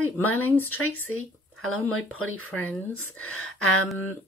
Hi, my name's Tracie. Hello, my potty friends. Um,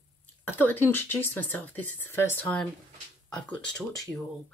I thought I'd introduce myself. This is the first time I've got to talk to you all.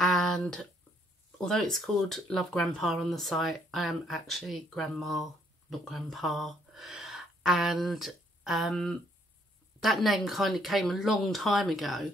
And although it's called Love Grandpa on the site, I am actually Grandma, not Grandpa. And um, that name kind of came a long time ago.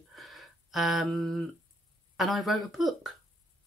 Um, and I wrote a book.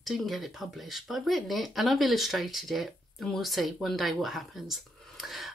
Didn't get it published, but I've written it and I've illustrated it and we'll see one day what happens.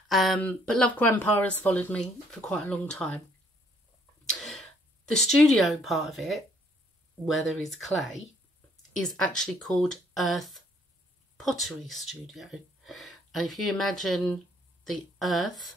Um, but Love Grandpa has followed me for quite a long time. The studio part of it, where there is clay, is actually called Earth Pottery Studio. And if you imagine the earth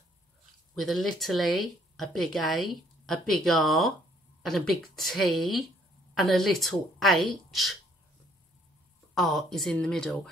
with a little e, a big A, a big R, and a big T, and a little H, R is in the middle.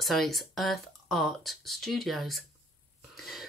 So it's Earth Art Studios.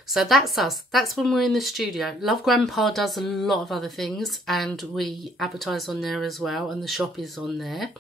So that's us. That's when we're in the studio. Love Grandpa does a lot of other things and we advertise on there as well and the shop is on there.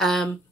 Um,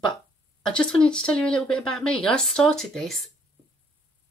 but I just wanted to tell you a little bit about me. I started this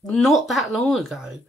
not that long ago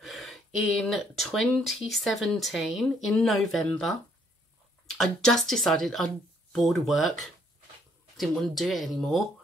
in 2017 in November. I just decided I'd bored of work, didn't want to do it anymore.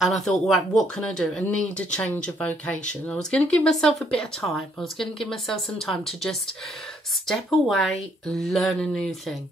And I thought, right, what can I do? I need a change of vocation. I was going to give myself a bit of time. I was going to give myself some time to just step away learn a new thing.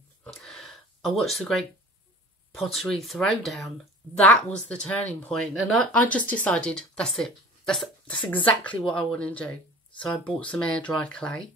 I watched the Great Pottery Throwdown. That was the turning point. And I, I just decided, that's it. That's, that's exactly what I want to do. So I bought some air dry clay.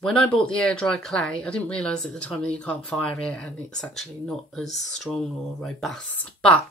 When I bought the air dry clay, I didn't realise at the time that you can't fire it and it's actually not as strong or robust. But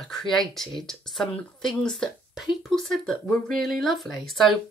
I created some things that people said that were really lovely. So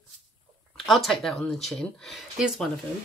I'll take that on the chin. Here's one of them.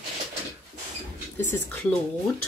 This is Claude.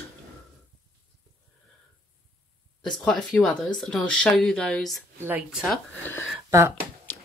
There's quite a few others and I'll show you those later. But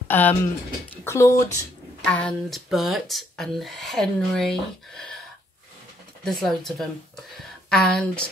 um, Claude and Bert and Henry, there's loads of them. And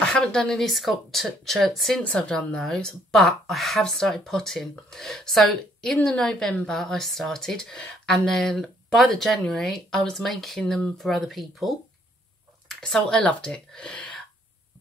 I haven't done any sculpture since I've done those, but I have started potting. So in the November I started, and then by the January I was making them for other people. So I loved it.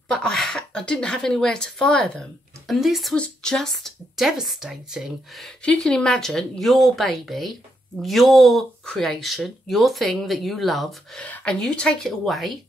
But I, I didn't have anywhere to fire them. And this was just devastating. If you can imagine your baby, your creation, your thing that you love, and you take it away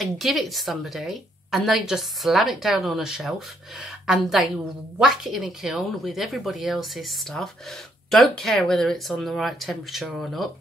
and give it to somebody and they just slam it down on a shelf and they whack it in a kiln with everybody else's stuff. Don't care whether it's on the right temperature or not.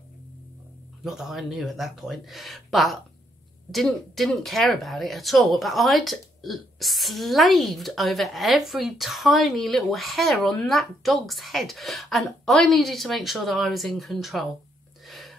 Not that I knew at that point, but didn't didn't care about it at all. But I'd slaved over every tiny little hair on that dog's head and I needed to make sure that I was in control.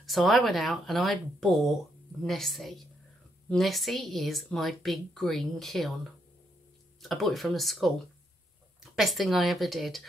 So I went out and I bought Nessie Nessie is my big green kiln. I bought it from a school. Best thing I ever did.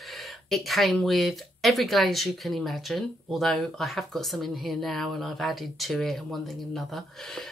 It came with every glaze you can imagine, although I have got some in here now and I've added to it and one thing and another.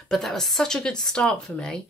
But that was such a good start for me.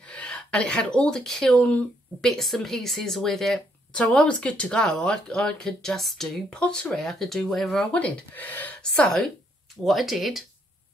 And it had all the kiln bits and pieces with it. So I was good to go. I, I could just do pottery. I could do whatever I wanted. So what I did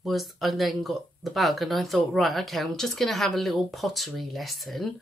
was I then got the bug and I thought, right, okay, I'm just going to have a little pottery lesson.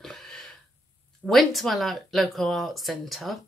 Went to my lo local art centre,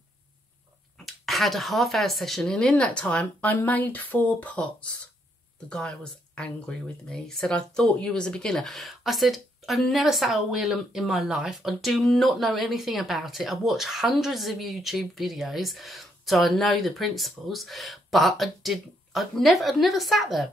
had a half hour session, and in that time, I made four pots. The guy was angry with me. He said, I thought you was a beginner. I said, I've never sat at a wheel in my life. I do not know anything about it. I've watched hundreds of YouTube videos, so I know the principles, but I did. I've never, I've never sat there.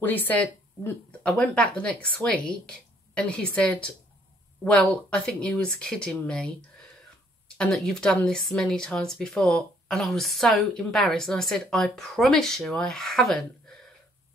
Well, he said, I went back the next week and he said, well, I think you was kidding me and that you've done this many times before. And I was so embarrassed. And I said, I promise you I haven't.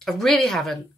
I really haven't.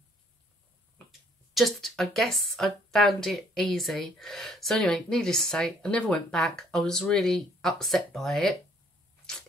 Just, I guess I found it easy. So anyway, needless to say, I never went back. I was really upset by it.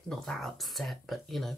Not that upset, but you know,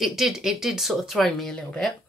it did, it did sort of throw me a little bit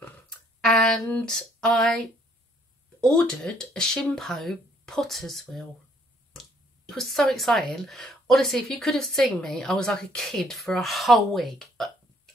and I ordered a Shimpo potter's wheel. It was so exciting. Honestly, if you could have seen me, I was like a kid for a whole week.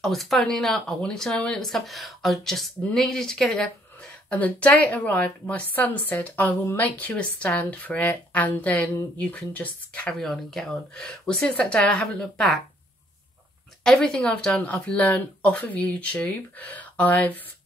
I was phoning up. I wanted to know when it was coming. I just needed to get it there. And the day it arrived, my son said, I will make you a stand for it and then you can just carry on and get on. Well, since that day, I haven't looked back. Everything I've done, I've learned off of YouTube. I've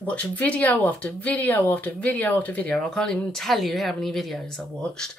watched video after video after video after video. I can't even tell you how many videos I've watched.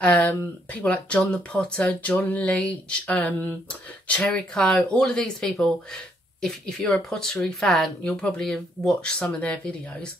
Um, people like John the Potter, John Leach, um, Cherico, all of these people if if you're a pottery fan, you'll probably have watched some of their videos.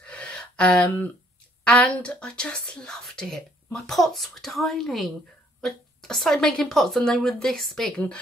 Um, and I just loved it. My pots were tiny. I, started making pots and they were this big. And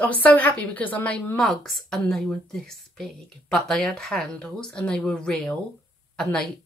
I was so happy because I made mugs and they were this big. But they had handles and they were real and they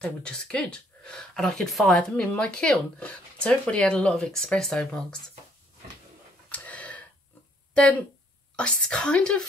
they were just good. And I could fire them in my kiln. So everybody had a lot of espresso mugs. Then I kind of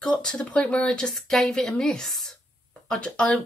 got to the point where I just gave it a miss. I, I,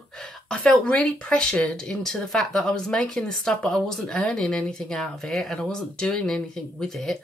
I felt really pressured into the fact that I was making this stuff, but I wasn't earning anything out of it and I wasn't doing anything with it.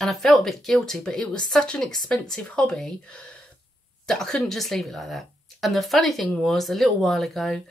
And I felt a bit guilty, but it was such an expensive hobby that I couldn't just leave it like that. And the funny thing was, a little while ago,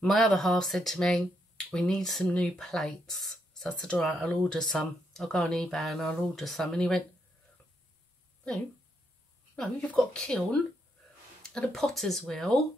my other half said to me, we need some new plates. So I said, all right, I'll order some. I'll go on eBay and I'll order some. And he went, no, no, you've got kiln and a potter's wheel.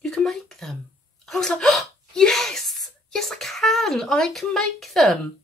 You can make them. I was like, oh, yes, yes, I can. I can make them.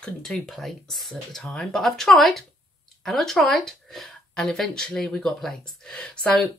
Couldn't do plates at the time, but I've tried and I tried and eventually we got plates. So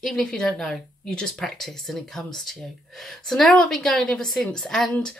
even if you don't know, you just practice and it comes to you. So now I've been going ever since and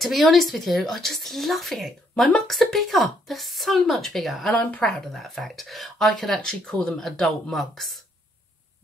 to be honest with you, I just love it. My mugs are bigger. They're so much bigger. And I'm proud of that fact. I can actually call them adult mugs.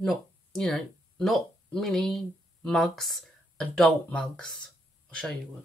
Not, you know, not mini mugs, adult mugs. I'll show you one.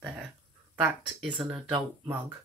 There. That is an adult mug.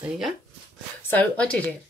There you go. So I did it.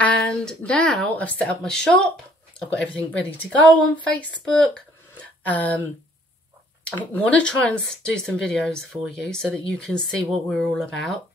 And now I've set up my shop. I've got everything ready to go on Facebook. Um, I want to try and do some videos for you so that you can see what we're all about.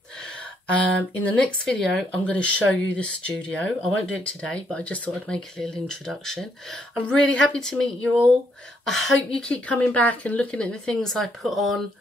Um, in the next video, I'm going to show you the studio. I won't do it today, but I just thought I'd make a little introduction. I'm really happy to meet you all. I hope you keep coming back and looking at the things I put on.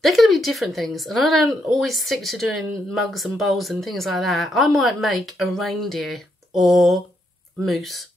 They're going to be different things, and I don't always stick to doing mugs and bowls and things like that. I might make a reindeer or moose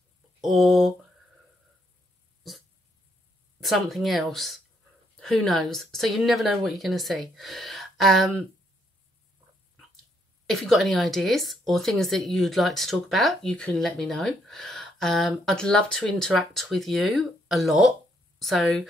or something else. Who knows? So you never know what you're going to see. Um, if you've got any ideas or things that you'd like to talk about, you can let me know. Um, I'd love to interact with you a lot. So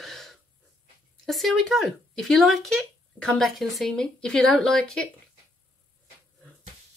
let's see how we go. If you like it, come back and see me. If you don't like it,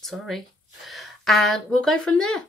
sorry. And we'll go from there.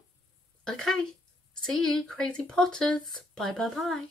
Okay. See you, crazy potters. Bye, bye, bye.